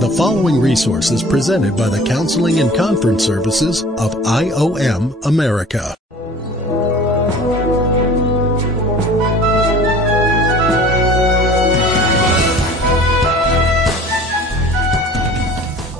The following resource is presented by the Counseling and Conference Services of IOM America.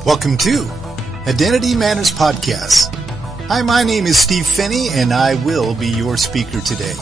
Welcome to Identity Matters Podcast. Hi, my name is Steve Phinney, and I will be your speaker today.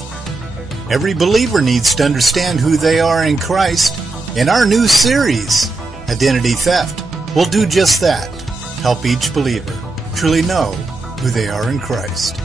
Every believer needs to understand who they are in Christ, in our new series, Identity Theft, will do just that help each believer truly know who they are in Christ.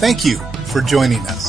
Thank you for joining us.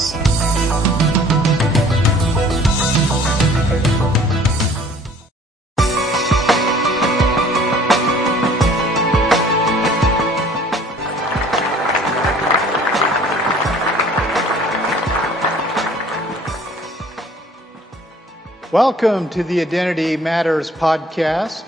Welcome to the Identity Matters podcast.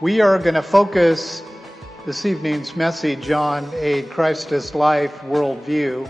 We are going to focus this evening's message on a Christ as life worldview.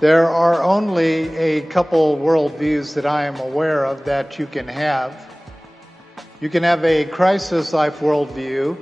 There are only a couple worldviews that I am aware of that you can have. You can have a Christ as life worldview,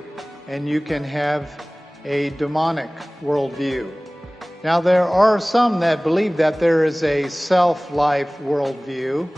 and you can have a demonic worldview. Now, there are some that believe that there is a self life worldview,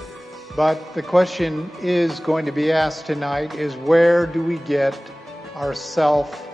but the question is going to be asked tonight is where do we get our self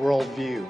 worldview?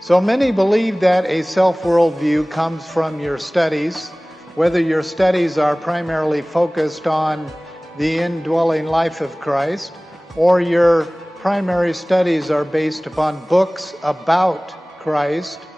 So many believe that a self worldview comes from your studies, whether your studies are primarily focused on the indwelling life of Christ or your primary studies are based upon books about Christ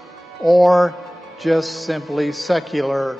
or just simply secular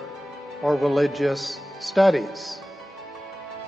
or religious studies.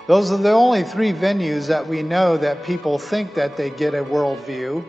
Those are the only three venues that we know that people think that they get a worldview.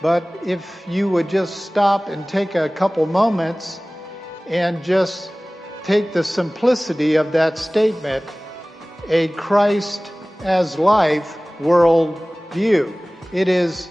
But if you would just stop and take a couple moments and just take the simplicity of that statement, a Christ as life worldview. It is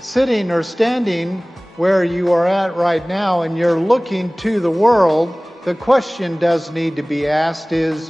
sitting or standing where you are at right now and you're looking to the world, the question does need to be asked is,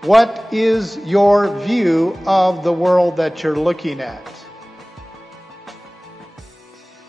what is your view of the world that you're looking at?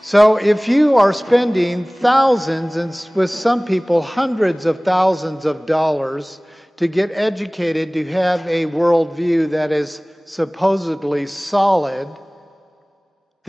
So if you are spending thousands and with some people hundreds of thousands of dollars to get educated to have a worldview that is supposedly solid,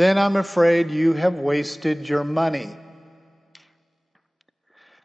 then I'm afraid you have wasted your money.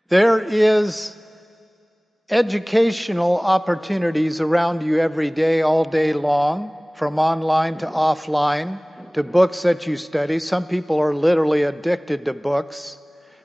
There is educational opportunities around you every day, all day long, from online to offline, to books that you study. Some people are literally addicted to books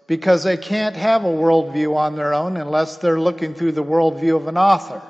because they can't have a worldview on their own unless they're looking through the worldview of an author.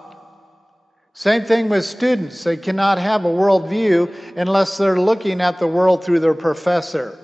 Same thing with students. They cannot have a worldview unless they're looking at the world through their professor.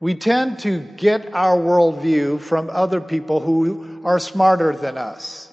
We tend to get our worldview from other people who are smarter than us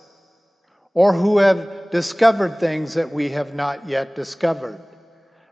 or who have discovered things that we have not yet discovered.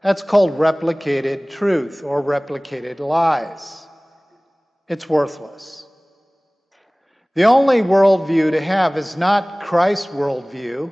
That's called replicated truth or replicated lies. It's worthless. The only worldview to have is not Christ's worldview.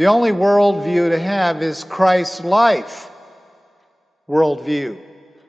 The only worldview to have is Christ's life worldview.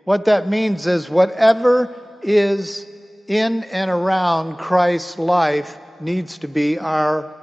What that means is whatever is in and around Christ's life needs to be our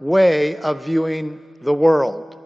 way of viewing the world.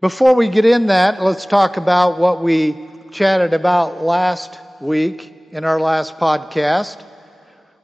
Before we get in that, let's talk about what we chatted about last week in our last podcast.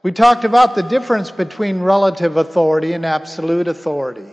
We talked about the difference between relative authority and absolute authority.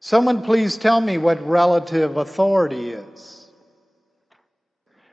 Someone please tell me what relative authority is.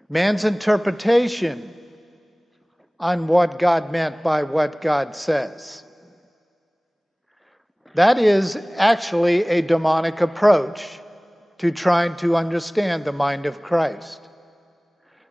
Man's interpretation on what God meant by what God says. That is actually a demonic approach to trying to understand the mind of Christ.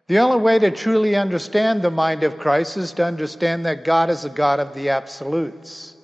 The only way to truly understand the mind of Christ is to understand that God is a God of the absolutes.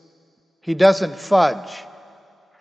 He doesn't fudge.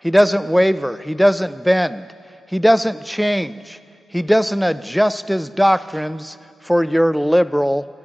He doesn't waver. He doesn't bend. He doesn't change. He doesn't adjust his doctrines for your liberal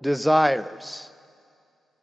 desires.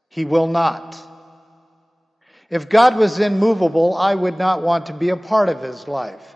He will not. If God was immovable, I would not want to be a part of his life.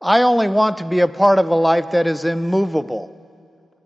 I only want to be a part of a life that is immovable,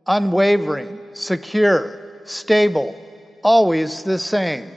unwavering, secure, stable, always the same,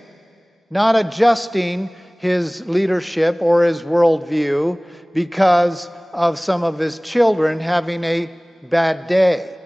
not adjusting his leadership or his worldview because of some of his children having a bad day.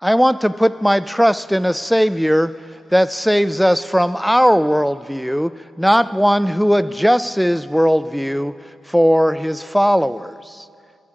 I want to put my trust in a Savior that saves us from our worldview, not one who adjusts his worldview for his followers.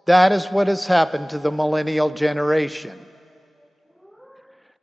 That is what has happened to the millennial generation.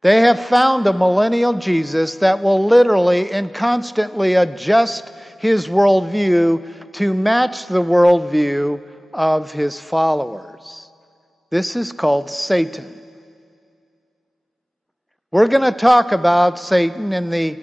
They have found a millennial Jesus that will literally and constantly adjust his worldview to match the worldview of his followers. This is called Satan. We're going to talk about Satan in the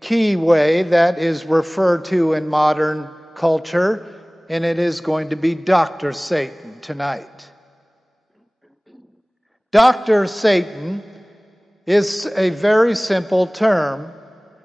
key way that is referred to in modern culture, and it is going to be Dr. Satan tonight. Dr. Satan is a very simple term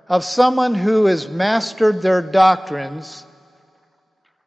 of someone who has mastered their doctrines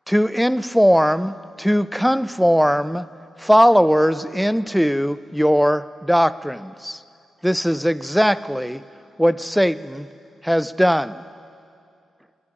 to inform, to conform followers into your doctrines. This is exactly what Satan has done.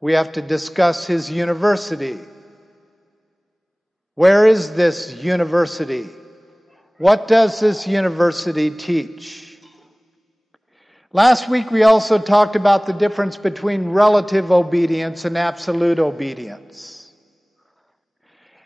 We have to discuss his university. Where is this university? What does this university teach? Last week we also talked about the difference between relative obedience and absolute obedience.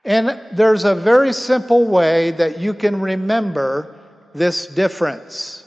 And there's a very simple way that you can remember this difference.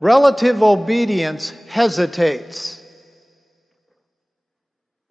Relative obedience hesitates.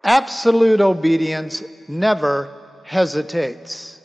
Absolute obedience never hesitates.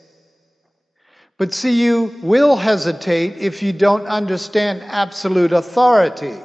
But see, you will hesitate if you don't understand absolute authority,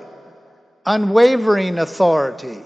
unwavering authority,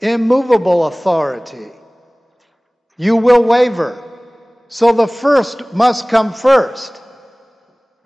immovable authority. You will waver. So the first must come first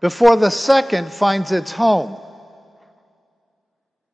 before the second finds its home.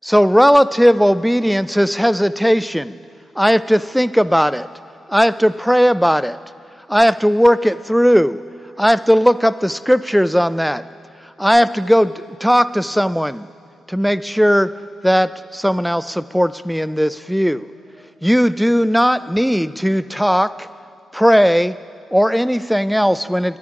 So relative obedience is hesitation. I have to think about it. I have to pray about it. I have to work it through. I have to look up the scriptures on that. I have to go talk to someone to make sure that someone else supports me in this view. You do not need to talk, pray, or anything else when it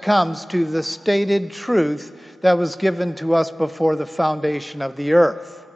comes to the stated truth that was given to us before the foundation of the earth.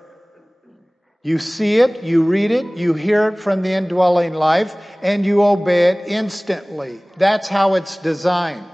You see it, you read it, you hear it from the indwelling life, and you obey it instantly. That's how it's designed.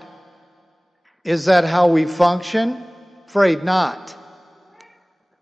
Is that how we function? Afraid not.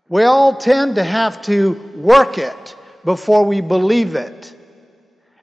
We all tend to have to work it before we believe it.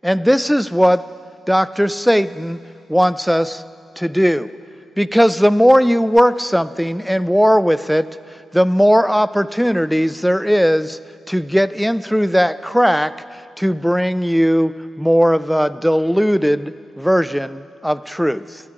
And this is what Dr. Satan wants us to do. Because the more you work something and war with it, the more opportunities there is to get in through that crack to bring you more of a diluted version of truth.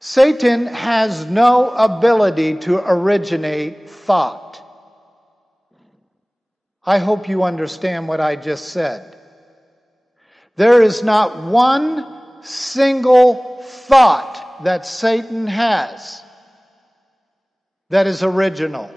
Satan has no ability to originate thought. I hope you understand what I just said. There is not one single thought that Satan has that is original.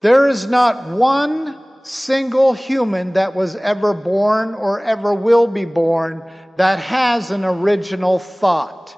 There is not one single human that was ever born or ever will be born that has an original thought.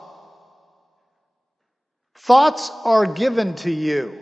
Thoughts are given to you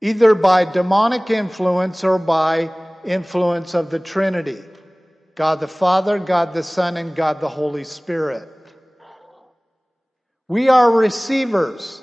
either by demonic influence or by influence of the Trinity God the Father, God the Son, and God the Holy Spirit. We are receivers,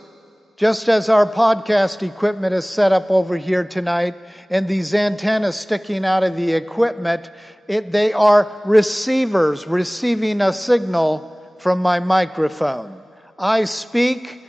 just as our podcast equipment is set up over here tonight and these antennas sticking out of the equipment it, they are receivers receiving a signal from my microphone. I speak,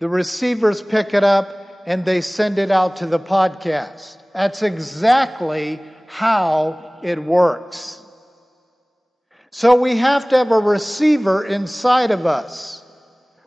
the receivers pick it up, and they send it out to the podcast. That's exactly how it works. So we have to have a receiver inside of us,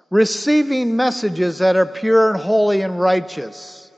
receiving messages that are pure and holy and righteous.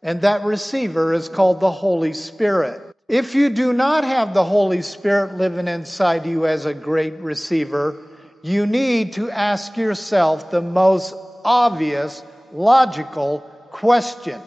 And that receiver is called the Holy Spirit. If you do not have the Holy Spirit living inside you as a great receiver, you need to ask yourself the most obvious, logical question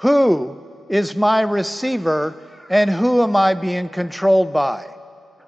Who is my receiver and who am I being controlled by?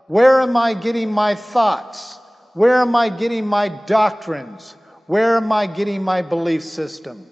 Where am I getting my thoughts? Where am I getting my doctrines? Where am I getting my belief system?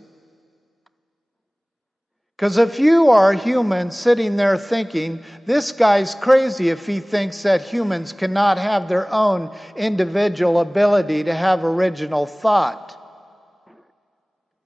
Because if you are a human sitting there thinking, this guy's crazy if he thinks that humans cannot have their own individual ability to have original thought,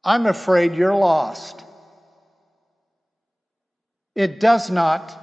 I'm afraid you're lost. It does not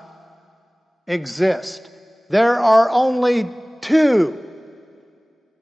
exist. There are only two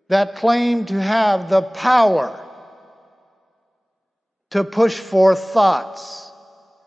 that claim to have the power to push forth thoughts.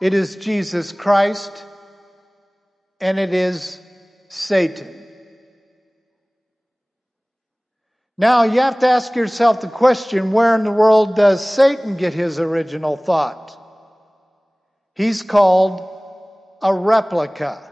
It is Jesus Christ and it is Satan. Now you have to ask yourself the question where in the world does Satan get his original thought? He's called a replica.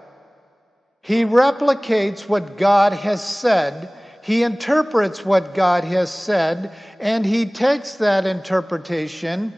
He replicates what God has said. He interprets what God has said, and he takes that interpretation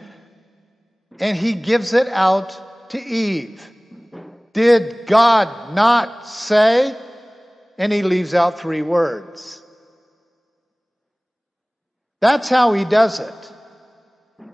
and he gives it out to Eve. Did God not say? And he leaves out three words. That's how he does it.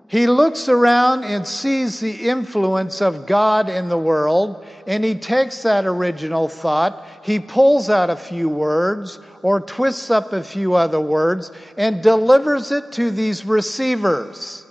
He looks around and sees the influence of God in the world, and he takes that original thought, he pulls out a few words, or twists up a few other words, and delivers it to these receivers.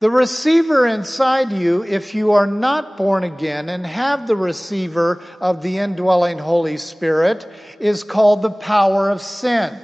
The receiver inside you, if you are not born again and have the receiver of the indwelling Holy Spirit, is called the power of sin.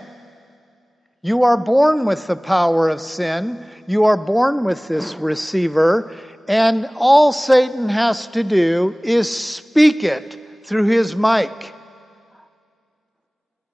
You are born with the power of sin. You are born with this receiver. And all Satan has to do is speak it through his mic.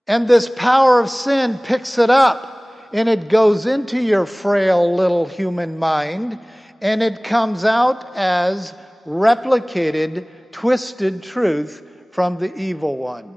And this power of sin picks it up and it goes into your frail little human mind and it comes out as replicated, twisted truth from the evil one.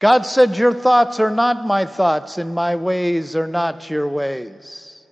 God said, Your thoughts are not my thoughts, and my ways are not your ways.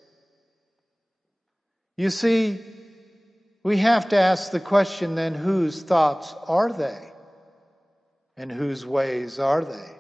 You see, we have to ask the question then whose thoughts are they? And whose ways are they?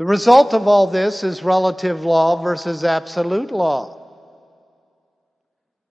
The result of all this is relative law versus absolute law.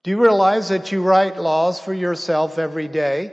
Do you realize that you write laws for yourself every day?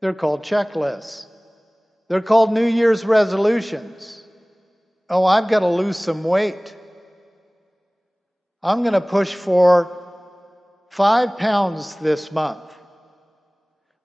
They're called checklists. They're called New Year's resolutions. Oh, I've got to lose some weight. I'm going to push for five pounds this month.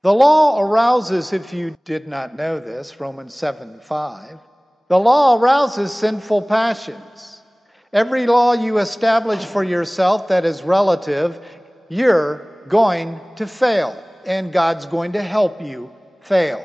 The law arouses, if you did not know this, Romans 7 5 the law arouses sinful passions. Every law you establish for yourself that is relative, you're going to fail, and God's going to help you fail.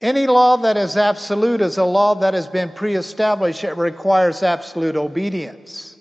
Any law that is absolute is a law that has been pre established. It requires absolute obedience.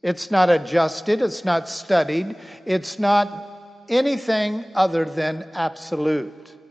It's not adjusted, it's not studied, it's not anything other than absolute.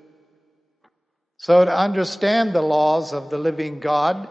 So, to understand the laws of the living God,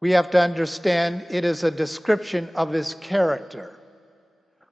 we have to understand it is a description of his character.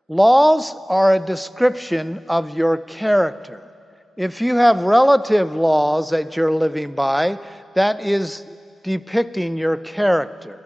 Laws are a description of your character. If you have relative laws that you're living by, that is depicting your character.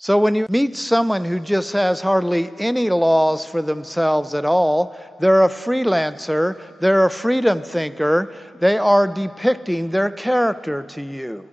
So when you meet someone who just has hardly any laws for themselves at all, they're a freelancer, they're a freedom thinker, they are depicting their character to you.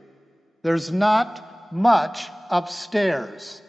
There's not much upstairs.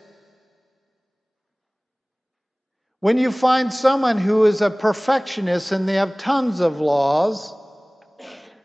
When you find someone who is a perfectionist and they have tons of laws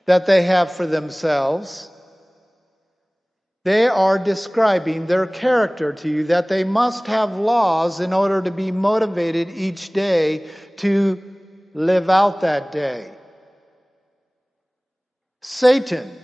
that they have for themselves, they are describing their character to you, that they must have laws in order to be motivated each day to live out that day. Satan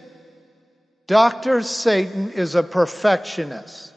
Dr. Satan is a perfectionist.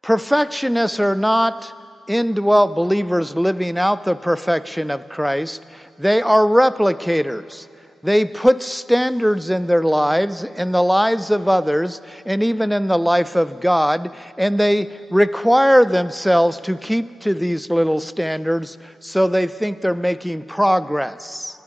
Perfectionists are not indwelt believers living out the perfection of Christ. They are replicators. They put standards in their lives, in the lives of others, and even in the life of God, and they require themselves to keep to these little standards so they think they're making progress.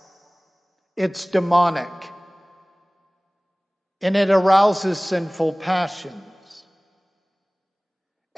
It's demonic. And it arouses sinful passions.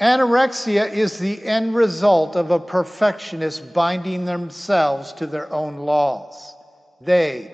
Anorexia is the end result of a perfectionist binding themselves to their own laws. They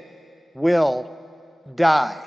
will die.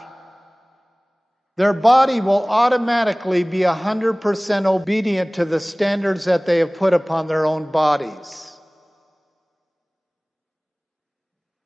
Their body will automatically be 100% obedient to the standards that they have put upon their own bodies.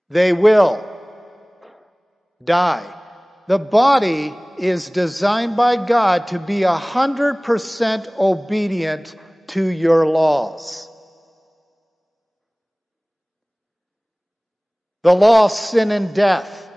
They will die. The body is designed by God to be 100% obedient to your laws. The law of sin and death.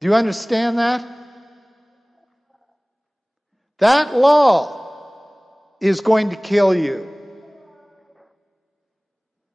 Do you understand that? That law is going to kill you.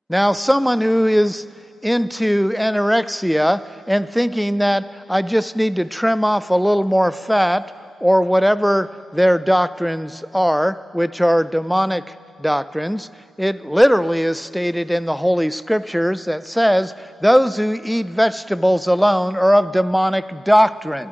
Now, someone who is into anorexia and thinking that I just need to trim off a little more fat or whatever their doctrines are, which are demonic doctrines. It literally is stated in the Holy Scriptures that says those who eat vegetables alone are of demonic doctrine.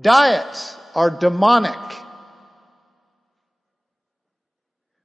Diets are demonic.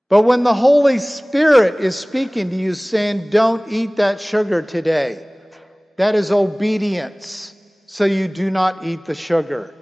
But when the Holy Spirit is speaking to you saying, don't eat that sugar today, that is obedience, so you do not eat the sugar.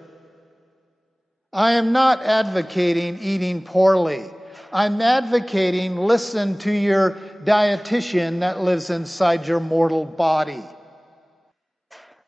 I am not advocating eating poorly. I'm advocating listen to your dietitian that lives inside your mortal body.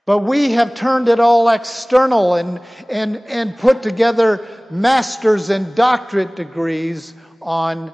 But we have turned it all external and, and, and put together master's and doctorate degrees on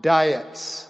diets.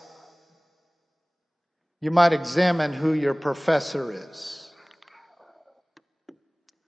You might examine who your professor is.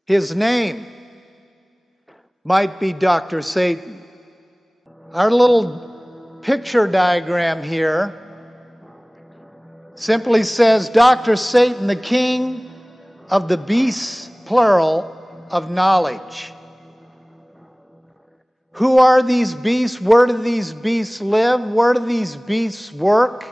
His name might be Dr. Satan. Our little picture diagram here simply says Dr. Satan, the king of the beasts, plural, of knowledge. Who are these beasts? Where do these beasts live? Where do these beasts work?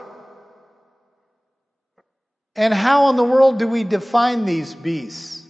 And how in the world do we define these beasts?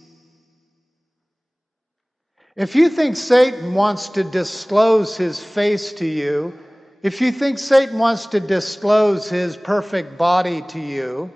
If you think Satan wants to disclose his face to you, if you think Satan wants to disclose his perfect body to you,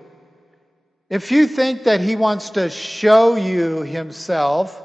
if you think that he wants to show you himself,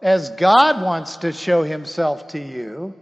as God wants to show himself to you,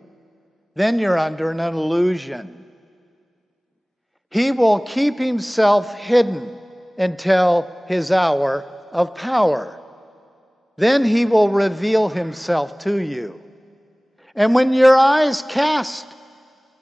then you're under an illusion. He will keep himself hidden until his hour of power. Then he will reveal himself to you. And when your eyes cast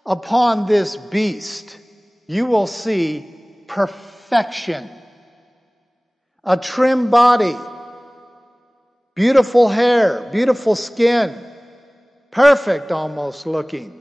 upon this beast, you will see perfection. A trim body, Beautiful hair, beautiful skin, perfect almost looking.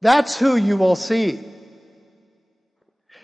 That's who you will see.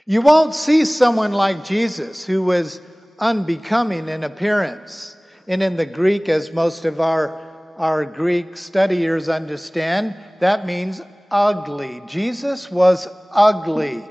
You won't see someone like Jesus who was unbecoming in appearance. And in the Greek, as most of our, our Greek studiers understand, that means ugly. Jesus was ugly.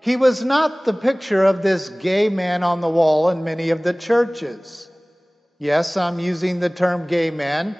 He was not the picture of this gay man on the wall in many of the churches. Yes, I'm using the term gay man.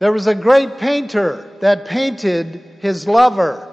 There was a great painter that painted his lover.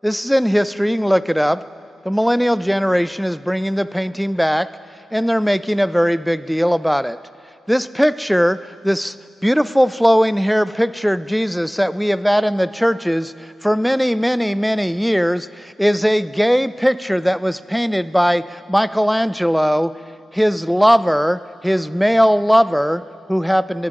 This is in history, you can look it up. The millennial generation is bringing the painting back, and they're making a very big deal about it. This picture, this beautiful flowing hair picture of Jesus that we have had in the churches for many, many, many years is a gay picture that was painted by Michelangelo his lover, his male lover, who happened to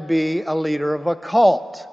be a leader of a cult.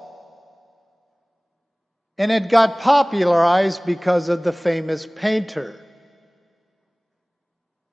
And it got popularized because of the famous painter.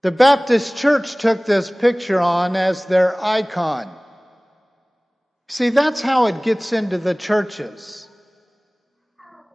The Baptist Church took this picture on as their icon. See, that's how it gets into the churches.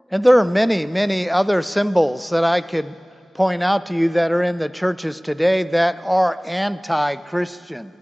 And there are many, many other symbols that I could point out to you that are in the churches today that are anti Christian.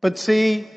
But see,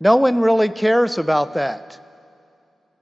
no one really cares about that.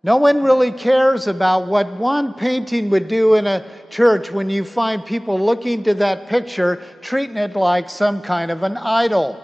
No one really cares about what one painting would do in a church when you find people looking to that picture, treating it like some kind of an idol.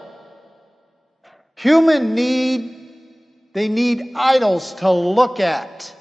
Human need, they need idols to look at.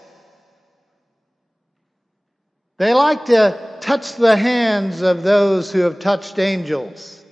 They like to touch the hands of those who have touched angels.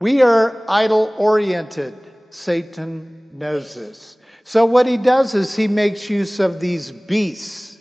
We are idol oriented. Satan knows this. So, what he does is he makes use of these beasts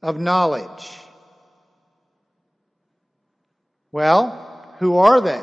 of knowledge. Well, who are they?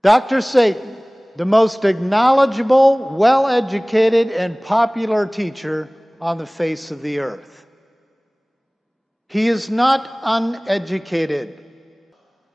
Dr. Satan, the most acknowledgeable, well educated, and popular teacher on the face of the earth. He is not uneducated.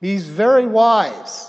He's very wise.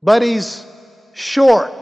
But he's short.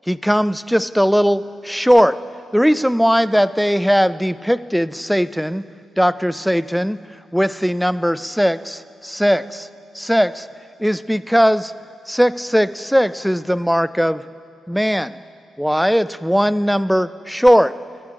He comes just a little short. The reason why that they have depicted Satan, Dr. Satan, with the number 666 is because 666 is the mark of man. Why? It's one number short.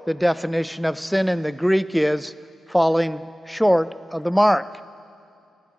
The definition of sin in the Greek is falling short of the mark.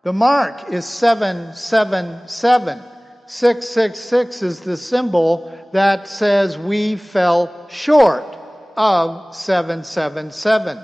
The mark is 777. 666 is the symbol that says we fell short of 777.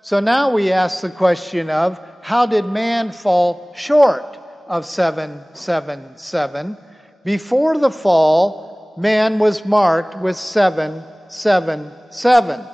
So now we ask the question of how did man fall short of 777? Before the fall, man was marked with 777.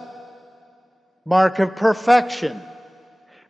Mark of perfection.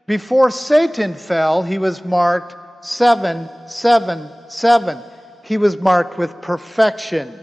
Before Satan fell, he was marked 777. He was marked with perfection.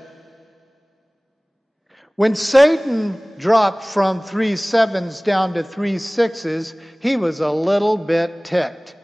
When Satan dropped from three sevens down to three sixes, he was a little bit ticked.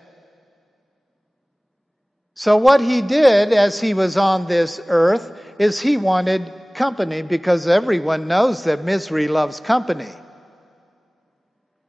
So, what he did as he was on this earth is he wanted company because everyone knows that misery loves company.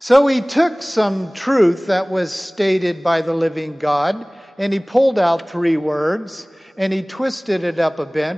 So, he took some truth that was stated by the living God and he pulled out three words and he twisted it up a bit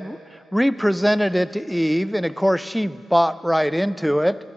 represented it to Eve, and of course she bought right into it.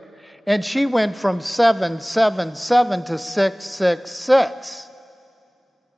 And she went from 777 to 666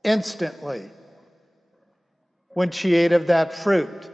instantly when she ate of that fruit.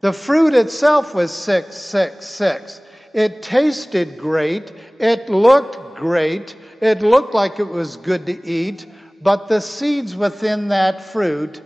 The fruit itself was 666. It tasted great. It looked great. It looked like it was good to eat. But the seeds within that fruit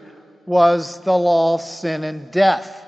was the law, sin, and death.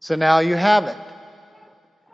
So now you have it.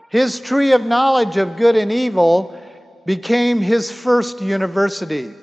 His tree of knowledge of good and evil became his first university.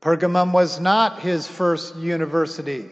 Pergamum was not his first university.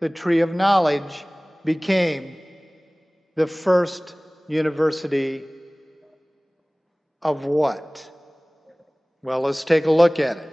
The tree of knowledge became the first university of what? Well, let's take a look at it.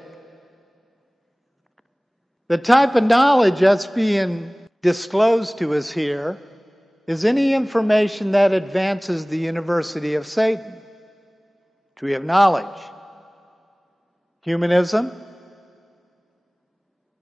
The type of knowledge that's being disclosed to us here is any information that advances the university of Satan. Tree of knowledge. Humanism,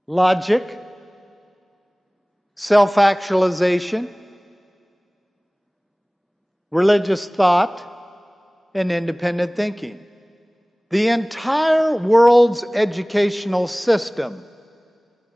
logic, self actualization, religious thought, and independent thinking. The entire world's educational system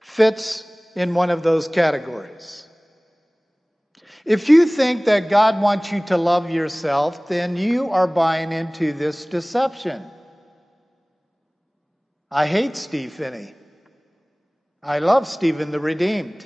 fits in one of those categories. If you think that God wants you to love yourself, then you are buying into this deception. I hate Steve Phinney. I love Stephen the Redeemed.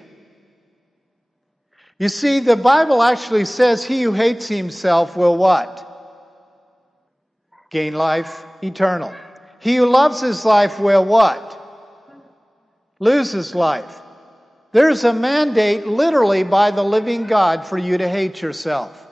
You see, the Bible actually says he who hates himself will what? Gain life eternal. He who loves his life will what? loses life. There's a mandate literally by the living God for you to hate yourself.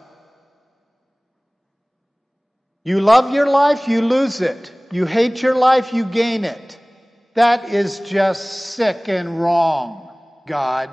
You love your life, you lose it. You hate your life, you gain it. That is just sick and wrong, God.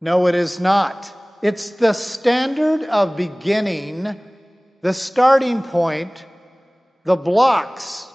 No, it is not. It's the standard of beginning, the starting point, the blocks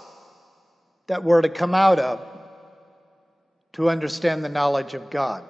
that we're to come out of to understand the knowledge of God.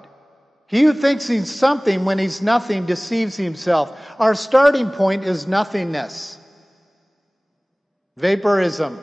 He who thinks he's something when he's nothing deceives himself. Our starting point is nothingness. Vaporism.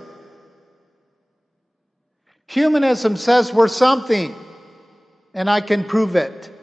Humanism says we're something, and I can prove it.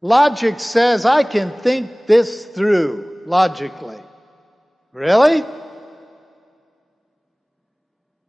Logic says I can think this through logically. Really?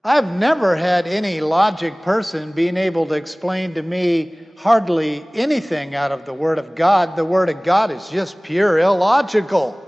I've never had any logic person being able to explain to me hardly anything out of the Word of God. The Word of God is just pure illogical.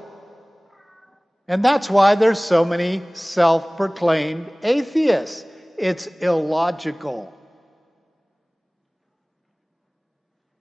And that's why there's so many self proclaimed atheists. It's illogical.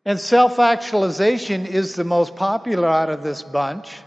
And self actualization is the most popular out of this bunch.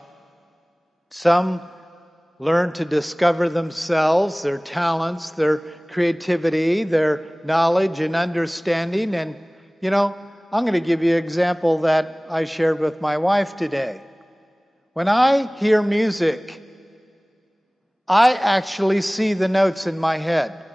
Some learn to discover themselves, their talents, their creativity, their knowledge and understanding. And, you know, I'm going to give you an example that I shared with my wife today. When I hear music, I actually see the notes in my head.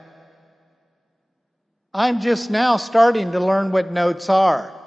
I'm just now starting to learn what notes are.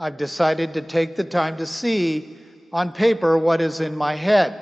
I've decided to take the time to see on paper what is in my head.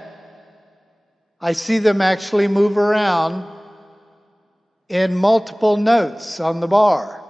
I see them actually move around in multiple notes on the bar.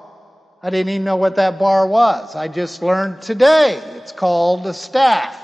I didn't even know what that bar was. I just learned today. It's called a staff.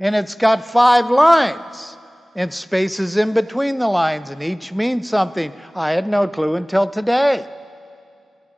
And it's got five lines and spaces in between the lines, and each means something. I had no clue until today.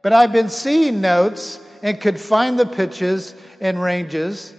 But I've been seeing notes and could find the pitches and ranges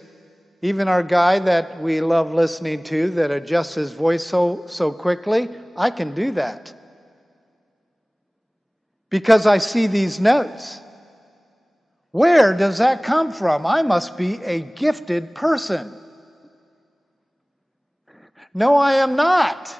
even our guy that we love listening to that adjusts his voice so, so quickly, I can do that. Because I see these notes. Where does that come from? I must be a gifted person. No, I am not.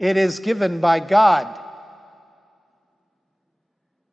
It is given by God.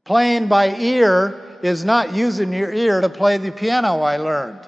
Playing by ear is not using your ear to play the piano, I learned.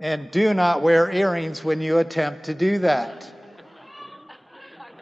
And do not wear earrings when you attempt to do that.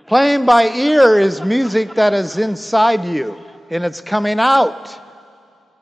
Playing by ear is music that is inside you and it's coming out.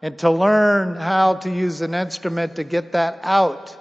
And to learn how to use an instrument to get that out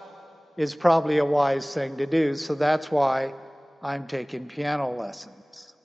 is probably a wise thing to do. So that's why I'm taking piano lessons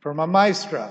from a maestro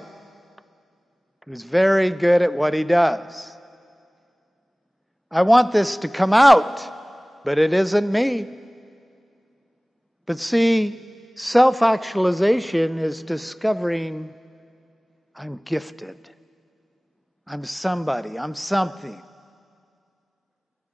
who's very good at what he does. I want this to come out but it isn't me. But see, self actualization is discovering I'm gifted. I'm somebody. I'm something.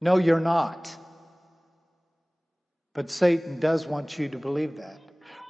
No, you're not. But Satan does want you to believe that.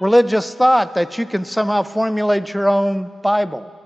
Religious thought that you can somehow formulate your own Bible.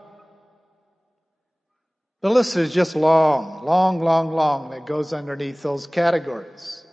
The list is just long, long, long, long that goes underneath those categories.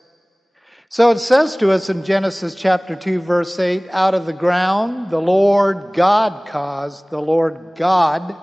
So it says to us in Genesis chapter 2 verse 8, out of the ground the Lord God caused, the Lord God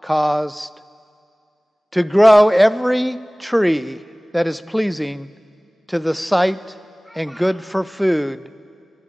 caused to grow every tree that is pleasing to the sight and good for food,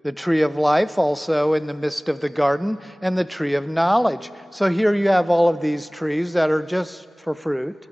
the tree of life also in the midst of the garden, and the tree of knowledge. So here you have all of these trees that are just for fruit.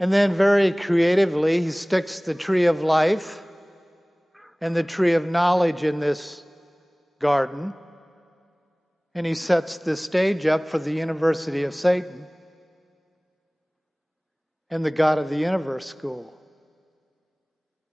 And then, very creatively, he sticks the tree of life and the tree of knowledge in this garden. And he sets the stage up for the University of Satan and the God of the Universe School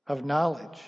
of knowledge,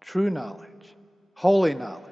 true knowledge, holy knowledge.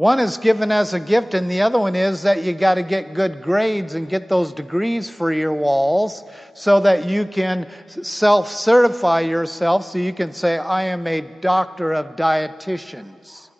One is given as a gift, and the other one is that you got to get good grades and get those degrees for your walls so that you can self certify yourself so you can say, I am a doctor of dietitians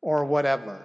or whatever.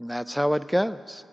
And that's how it goes.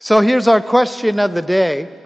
So here's our question of the day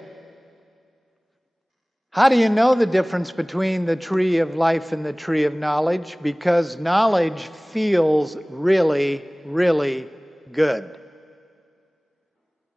How do you know the difference between the tree of life and the tree of knowledge? Because knowledge feels really, really good.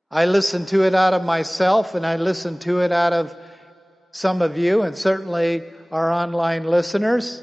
I listen to it out of myself and I listen to it out of some of you and certainly our online listeners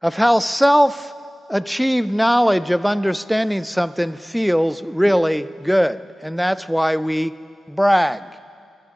of how self achieved knowledge of understanding something feels really good. And that's why we brag.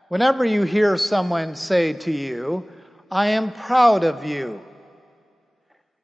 Whenever you hear someone say to you, I am proud of you,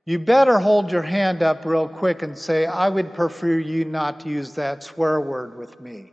you better hold your hand up real quick and say, I would prefer you not to use that swear word with me.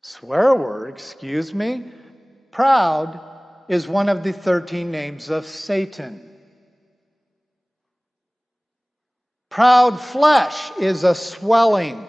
Swear word, excuse me? Proud is one of the 13 names of Satan. Proud flesh is a swelling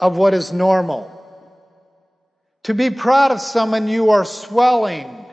of what is normal. To be proud of someone, you are swelling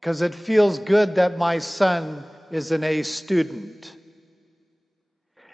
because it feels good that my son is an A student.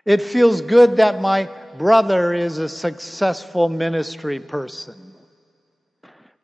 It feels good that my brother is a successful ministry person.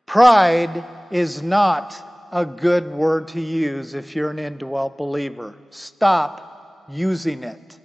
Pride is not a good word to use if you're an indwelt believer. Stop using it.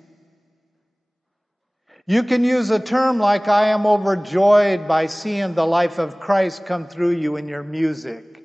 You can use a term like, I am overjoyed by seeing the life of Christ come through you in your music.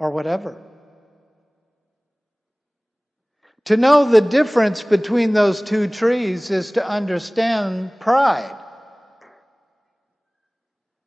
Or whatever. To know the difference between those two trees is to understand pride.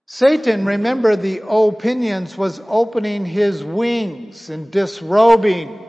Satan, remember the opinions, was opening his wings and disrobing,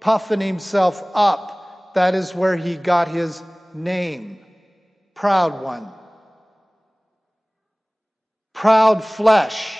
puffing himself up that is where he got his name. Proud one. Proud flesh.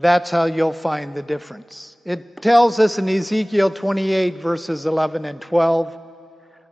That's how you'll find the difference. It tells us in Ezekiel 28, verses 11 and 12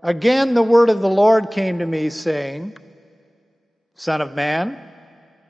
Again, the word of the Lord came to me, saying, Son of man,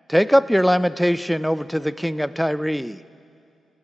take up your lamentation over to the king of Tyre,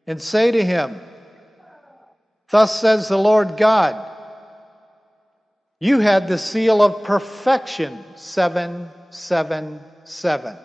and say to him, Thus says the Lord God, you had the seal of perfection, 777.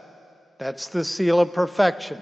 That's the seal of perfection.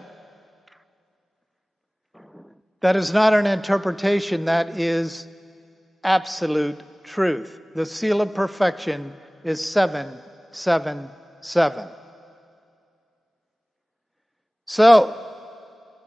That is not an interpretation, that is absolute truth. The seal of perfection is 777. So,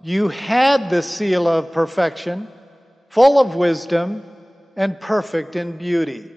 you had the seal of perfection full of wisdom and perfect in beauty.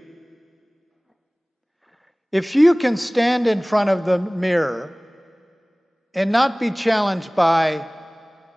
If you can stand in front of the mirror and not be challenged by,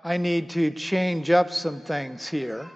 I need to change up some things here,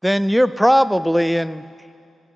then you're probably in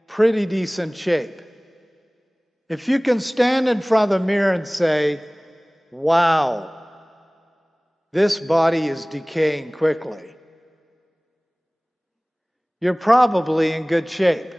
pretty decent shape. If you can stand in front of the mirror and say, wow, this body is decaying quickly you're probably in good shape.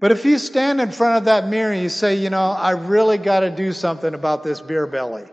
But if you stand in front of that mirror and you say, you know, I really got to do something about this beer belly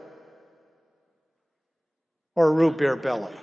or root beer belly.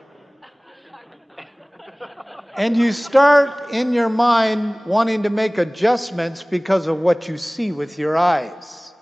and you start in your mind wanting to make adjustments because of what you see with your eyes.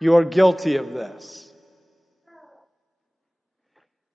You are guilty of this.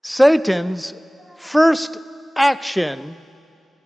Satan's first action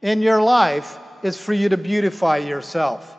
in your life is for you to beautify yourself.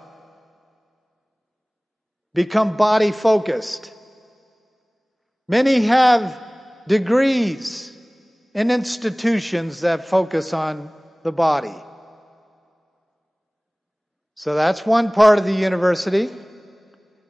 Become body focused. Many have degrees in institutions that focus on the body. So that's one part of the university.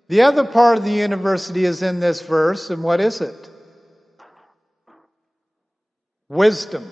The other part of the university is in this verse, and what is it? Wisdom.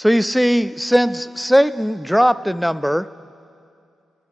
So you see, since Satan dropped a number,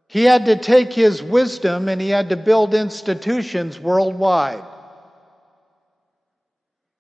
he had to take his wisdom and he had to build institutions worldwide.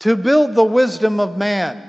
To build the wisdom of man,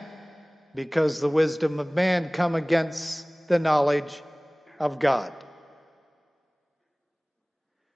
because the wisdom of man come against the knowledge of God.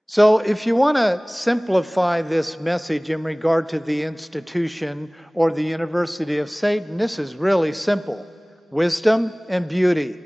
So, if you want to simplify this message in regard to the institution or the University of Satan, this is really simple wisdom and beauty.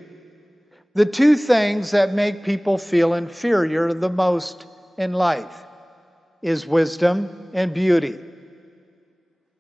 the two things that make people feel inferior the most in life is wisdom and beauty.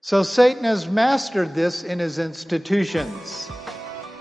So Satan has mastered this in his institutions.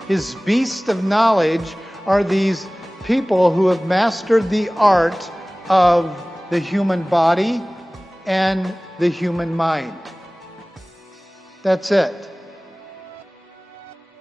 His beasts of knowledge are these people who have mastered the art of the human body and the human mind. That's it.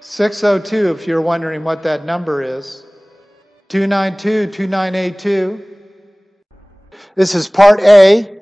602, if you're wondering what that number is. 292 2982. This is part A.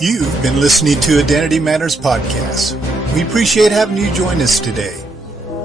You've been listening to Identity Matters Podcast. We appreciate having you join us today.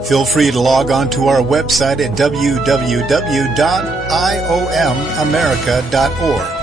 Feel free to log on to our website at www.iomamerica.org.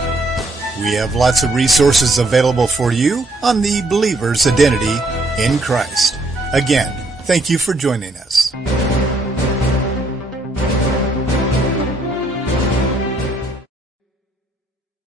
We have lots of resources available for you on the believer's identity in Christ. Again, thank you for joining us.